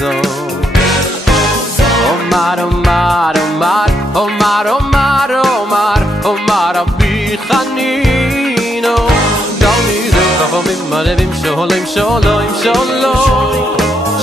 so. Omar, Omar, Omar, Omar, Omar, Omar, Omar, Rabbi Chanino Dal mi zo, chachomim, marevim, sholim, sholim, sholim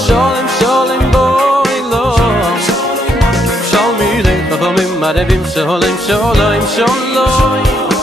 Sholim, sholim, boi lo Shal mi zo, chachomim, marevim, sholim, sholim, sholim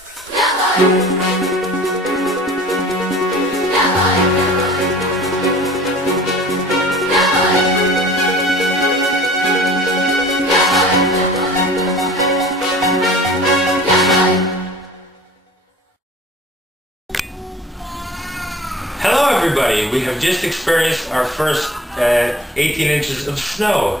everybody. We have just experienced our first uh, 18 inches of snow.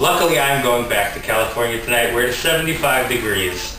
Luckily, I'm going back to California tonight where it's 75 degrees.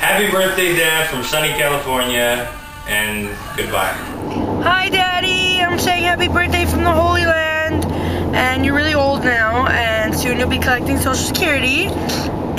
Happy birthday, Dad, from sunny California, and goodbye. Hi, Daddy. I'm saying happy birthday from the Holy Land. And you're really old now, and soon you'll be collecting Social Security.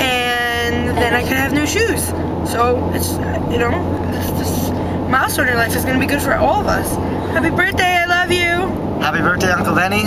And then I can have new shoes. So it's, you know, it's this milestone in life is going to be good for all of us. Happy birthday. I love you. Happy birthday, Uncle Benny.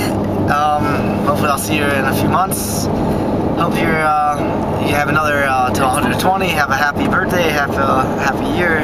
Um, hopefully I'll see you in a few months. Hope you're, uh, you have another uh, to 120. Have a happy birthday, have a happy year.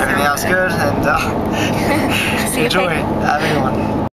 Everything else good, and uh, enjoy. Have a good one.